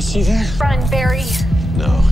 see that? Run, Barry. No.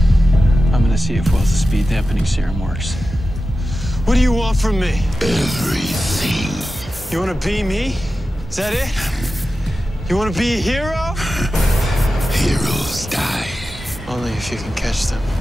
I'm gonna see if Wells' speed dampening serum works. What do you want from me? Everything. You wanna be me? Is that it? You wanna be a hero? Heroes die. Only if you can catch them.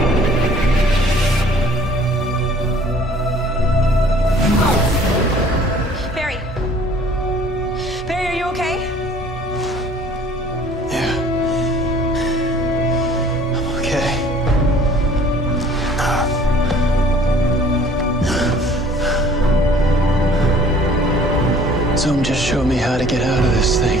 Zoom just showed me how to get out of this thing.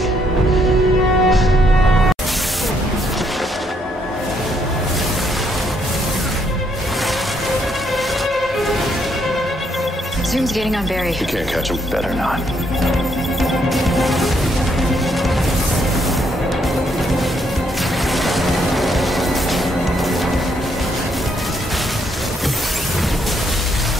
Zoom's getting on Barry. You can't catch him. Better not.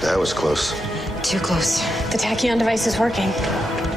That was close. Too close. The tachyon device is working.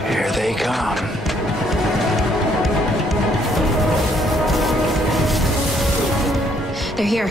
Here they come. They're here.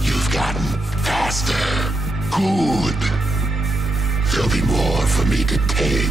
You've gotten faster. Good. There'll be more for me to take.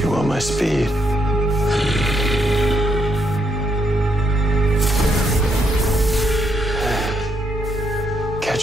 You want my speed?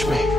Catch me.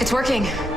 It's working.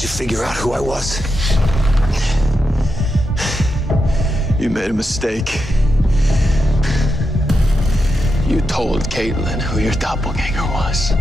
Did you figure out who I was? You made a mistake. You told Caitlin who your doppelganger was.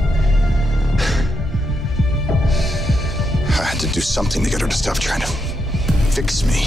I had to do something to get her to stop trying to fix me.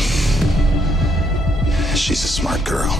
She's a smart girl.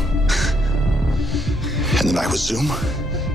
And then I was Zoom.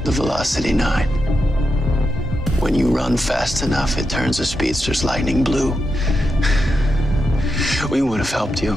The Velocity 9. When you run fast enough, it turns a speedster's lightning blue. We would have helped you.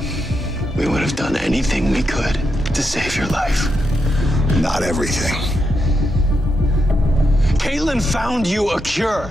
We would have done anything we could to save your life. Not everything. Caitlin found you a cure.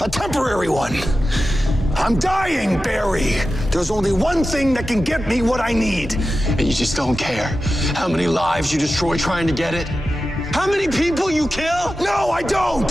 A temporary one. I'm dying, Barry. There's only one thing that can get me what I need. And you just don't care how many lives you destroy trying to get it? How many people you kill? No, I don't!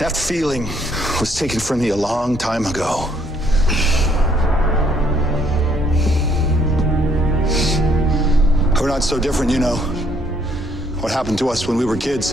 That feeling was taken from me a long time ago. We're not so different, you know. What happened to us when we were kids?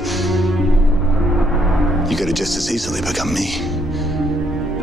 You could have just as easily become me.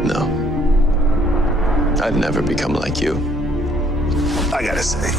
No. I'd never become like you. I gotta say,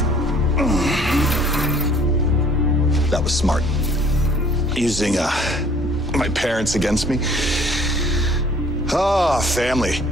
that was smart. Using uh, my parents against me. Ah, family.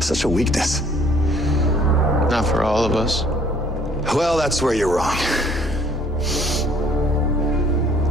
Such a weakness. Not for all of us. Well, that's where you're wrong.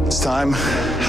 It's time,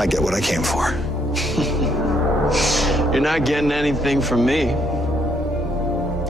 I get what I came for. You're not getting anything from me.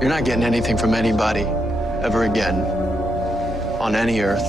You're not getting anything from anybody ever again on any earth.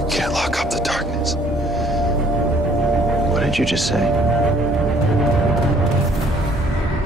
You can't lock up the darkness. Did you just say?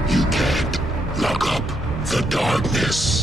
You can't lock up the darkness.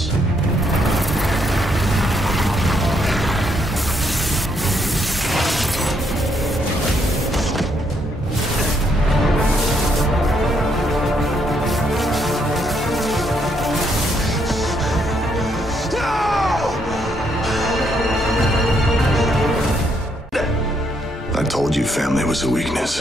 Was a weakness.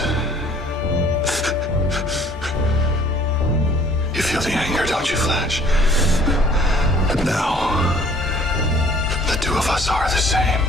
You feel the anger, don't you, Flash? And now, the two of us are the same.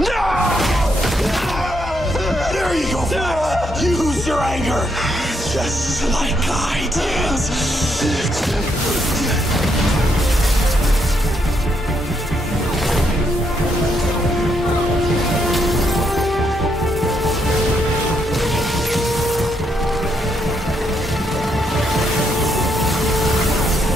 No! There you go, Flash! Use your anger! Just like I did.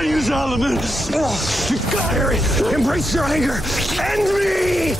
Gotta use element. You got Harry. Embrace your anger. End me.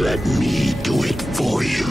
Let me do it for you.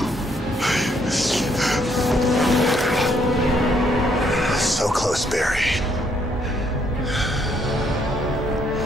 So close, Barry.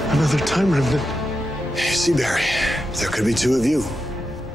Another time remnant. You see, Barry, there could be two of you.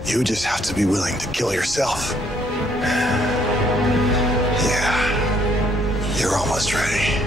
You just have to be willing to kill yourself. Yeah, you're almost ready.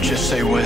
Just say when,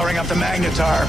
powering up the magnetar.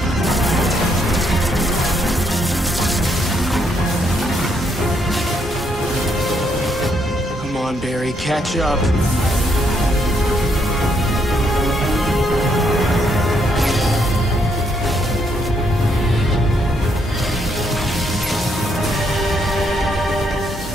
Come on, Barry, catch up.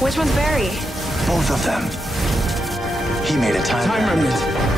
Which one's Barry? Both of them. He made a time. Time remnant.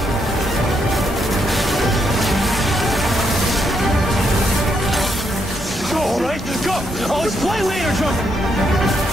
All right, go. Let's play later, Trump.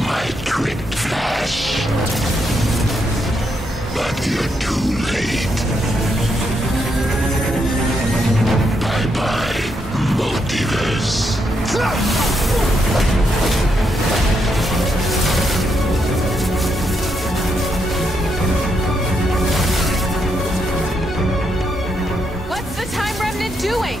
Doing?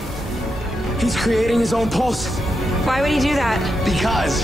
He's creating his own pulse Why would he do that? Because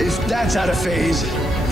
if that's out of phase,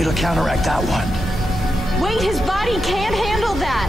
it'll counteract that one. Wait, his body can't handle that.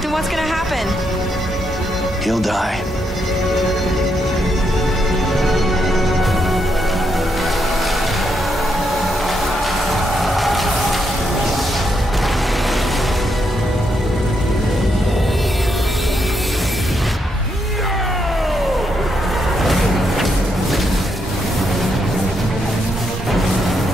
Then what's gonna happen? He'll die.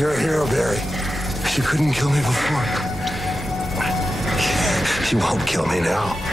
You're a hero, Barry. She couldn't kill me before. She won't kill me now.